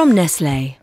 from Nestle.